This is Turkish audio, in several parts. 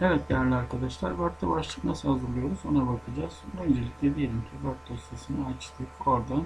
Evet değerli arkadaşlar, Word'da başlık nasıl hazırlıyoruz ona bakacağız. Öncelikle diyelim ki Word dosyasını açtık. Oradan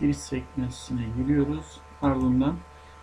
giriş sekmesine giriyoruz. Ardından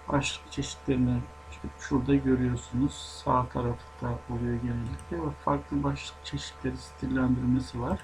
başlık çeşitlerini işte şurada görüyorsunuz. Sağ tarafta oluyor genellikle ve farklı başlık çeşitleri stillendirmesi var.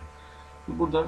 Burada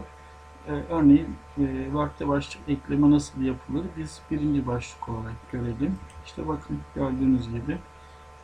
e, örneğin e, Word'da başlık ekleme nasıl yapılır? Biz birinci başlık olarak görelim. İşte bakın gördüğünüz gibi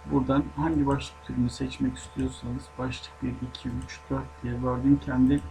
Buradan hangi başlık türünü seçmek istiyorsanız başlık 1, 2, 3, 4 diye Word'in kendi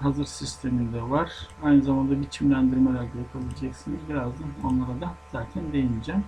hazır sisteminde var. Aynı zamanda biçimlendirmeler de yapabileceksiniz. Birazdan onlara da zaten değineceğim.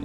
Ee,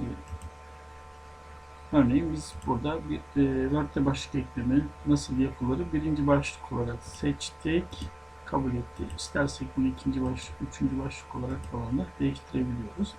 örneğin biz burada bir e, Word'de başlık ekleme nasıl yapılır? Birinci başlık olarak seçtik. Kabul etti. İstersek bunu ikinci başlık, üçüncü başlık olarak falan da değiştirebiliyoruz.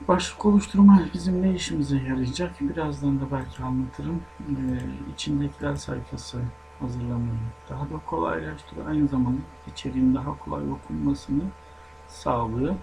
Başlık oluşturma bizim ne işimize yarayacak? Birazdan da belki anlatırım. Ee, içindekiler sayfası hazırlamayı daha da kolaylaştırıyor. Aynı zamanda içeriğin daha kolay okunmasını sağlıyor.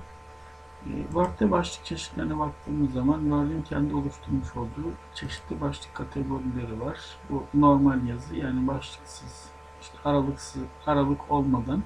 Ee, Word'de başlık çeşitlerine baktığımız zaman Word'in kendi oluşturmuş olduğu çeşitli başlık kategorileri var. Bu normal yazı yani başlıksız, işte aralıksız, aralık olmadan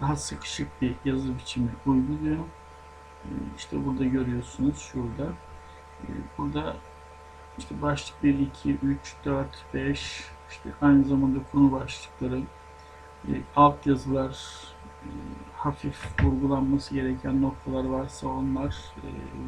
daha sıkışık bir yazı biçimi uyguluyor. İşte burada görüyorsunuz şurada. Burada işte başlık 1, 2, 3, 4, 5 işte aynı zamanda konu başlıkları alt yazılar hafif vurgulanması gereken noktalar varsa onlar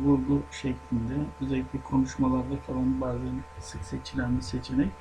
vurgu şeklinde özellikle konuşmalarda falan bazen sık seçilen bir seçenek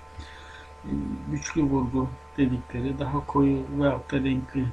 güçlü vurgu dedikleri daha koyu veyahut da renkli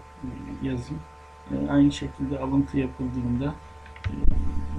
yazım aynı şekilde alıntı yapıldığında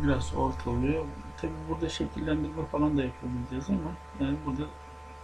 biraz ortalıyor. Tabi burada şekillendirme falan da yapabileceğiz ama yani burada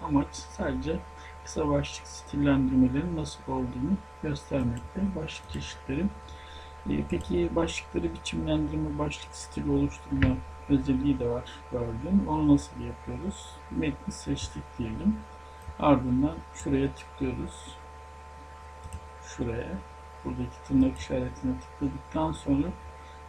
amaç sadece kısa başlık stillendirmelerin nasıl olduğunu göstermekte. Başlık çeşitleri. Ee, peki başlıkları biçimlendirme, başlık stili oluşturma özelliği de var gördüm. Onu nasıl yapıyoruz? Metni seçtik diyelim. Ardından şuraya tıklıyoruz. Şuraya. Buradaki tırnak işaretine tıkladıktan sonra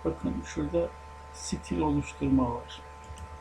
bakın şurada stil oluşturma var.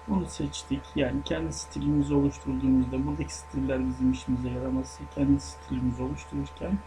Bunu seçtik. Yani kendi stilimizi oluşturduğumuzda buradaki stiller bizim işimize yaramazsa kendi stilimizi oluştururken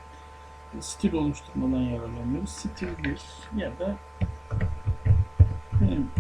stil oluşturmadan yararlanıyoruz. Stil 1 ya da benim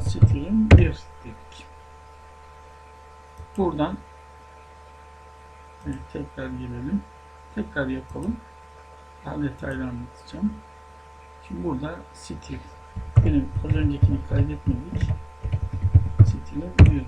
stilim 1 dedik. Buradan tekrar gelelim. Tekrar yapalım. Daha detaylı anlatacağım. Şimdi burada stil benim az öncekini kaydetmedik. Stilim 1 dedik.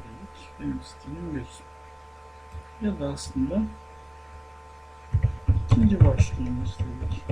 Benim stilim 1. Ya da aslında ikinci başlığımı istedik.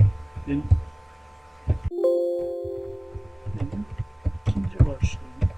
Benim, benim ikinci başlığım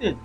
dedim.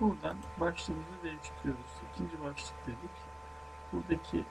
Buradan başlığımızı değiştiriyoruz. İkinci başlık dedik. Buradaki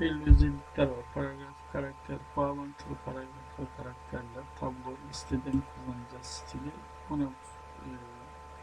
belli özellikler var. Paragraf, karakter, bağlantılı paragraf ve karakterler, tablo, listede mi kullanacağız stili ona e,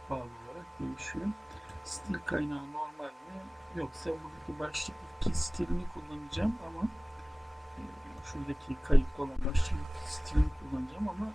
bağlı olarak değişiyor. Stil kaynağı normal mi yoksa buradaki başlık iki stilini kullanacağım ama e, şuradaki kayıtlı olan başlık stilini kullanacağım ama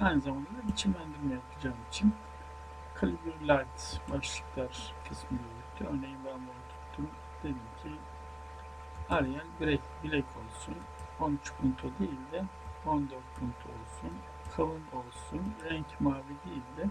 aynı zamanda da biçimlendirme yapacağım için Calibre Light başlıklar kısmı yoktu. Örneğin ben bunu tuttum. Dedim ki Arial Black, Black olsun. 13 punto değil de 14 punto olsun. Kalın olsun. Renk mavi değil de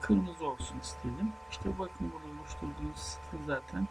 kırmızı olsun istedim. İşte bakın burada oluşturduğunuz stil zaten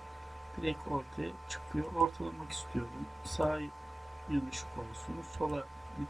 direkt ortaya çıkıyor. Ortalamak istiyorum. Sağ yanışık olsun. Sola e,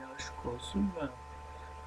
yanışık olsun ve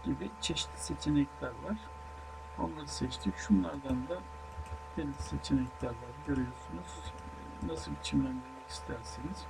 gibi çeşitli seçenekler var. Onları seçtik. Şunlardan da belli seçenekler var. Görüyorsunuz. Nasıl biçimlendirmek isterseniz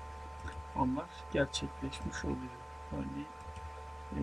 onlar gerçekleşmiş oluyor. Örneğin e,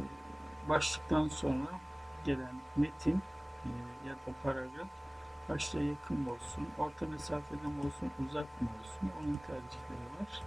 başlıktan sonra gelen metin e, ya da paragraf başlığa yakın mı olsun, orta mesafede mi olsun, uzak mı olsun onun tercihleri var.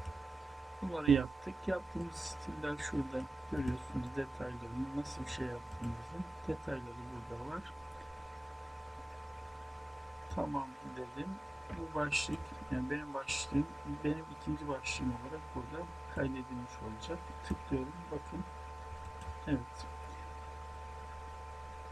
Bunları yaptık. Yaptığımız stiller şurada görüyorsunuz detaylarını, nasıl bir şey yaptığımızın detayları burada var. Tamam dedim bu başlık yani benim başlığım benim ikinci başlığım olarak burada kaydedilmiş olacak. Tıklıyorum. Bakın. Evet.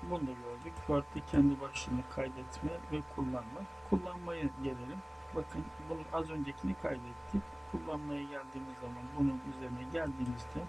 Bunu da gördük. Word'de kendi başlığını kaydetme ve kullanma. Kullanmaya gelelim. Bakın bunu az öncekini kaydettik. Kullanmaya geldiğimiz zaman bunun üzerine geldiğimizde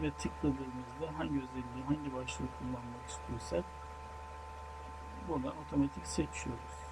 ve tıkladığımızda hangi özelliği, hangi başlığı kullanmak istiyorsak buradan otomatik seçiyoruz.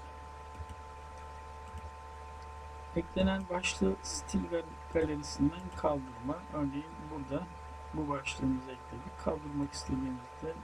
Eklenen başlığı stil gal- galerisinden kaldırma. Örneğin burada bu başlığımızı ekledik. Kaldırmak istediğimizde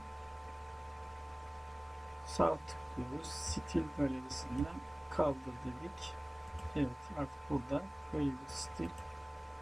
sağ tıklıyoruz. Stil galerisinden kaldır dedik. Evet artık burada böyle bir stil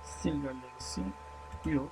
stil galerisi yok.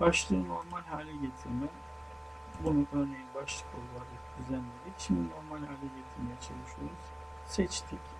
Başlığı normal hale getirme. Bunu örneğin başlık olarak düzenledik. Şimdi normal hale getirmeye çalışıyoruz. Seçtik.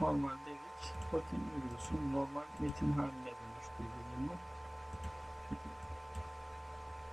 Normal dedik. Bakın görüyorsun normal metin haline dönüştürdü bunu.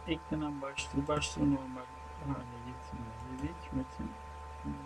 Eklenen başlığı, başlığı normal hale getirme dedik. Metin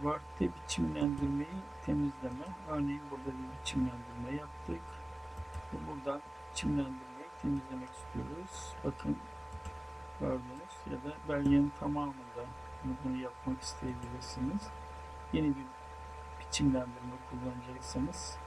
Word'de biçimlendirmeyi temizleme. Örneğin burada bir biçimlendirme yaptık. Buradan biçimlendirmeyi temizlemek istiyoruz. Bakın gördünüz ya da belgenin tamamında bunu yapmak isteyebilirsiniz. Yeni bir biçimlendirme kullanacaksanız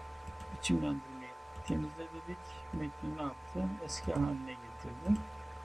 biçimlendirmeyi temizle dedik. Metni ne yaptı? Eski haline getirdi.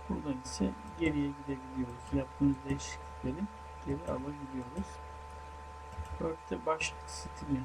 Buradan ise geriye gidebiliyoruz. Yaptığımız değişiklikleri geri alabiliyoruz. Word'de başlık stili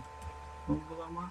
uygulama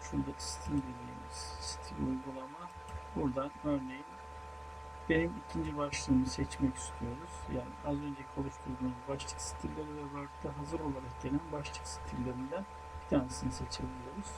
şurada stil dediğimiz stil uygulama buradan örneğin benim ikinci başlığımı seçmek istiyoruz. Yani az önceki oluşturduğumuz başlık stilleri ve Word'de hazır olarak gelen başlık stillerinden bir tanesini seçebiliyoruz.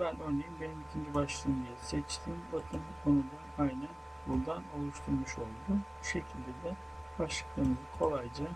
Ben örneğin benim ikinci başlığım diye seçtim. Bakın onu da aynı buradan oluşturmuş oldu. Bu şekilde de başlıklarınızı kolayca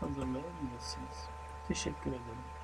hazırlayabilirsiniz. Teşekkür ederim.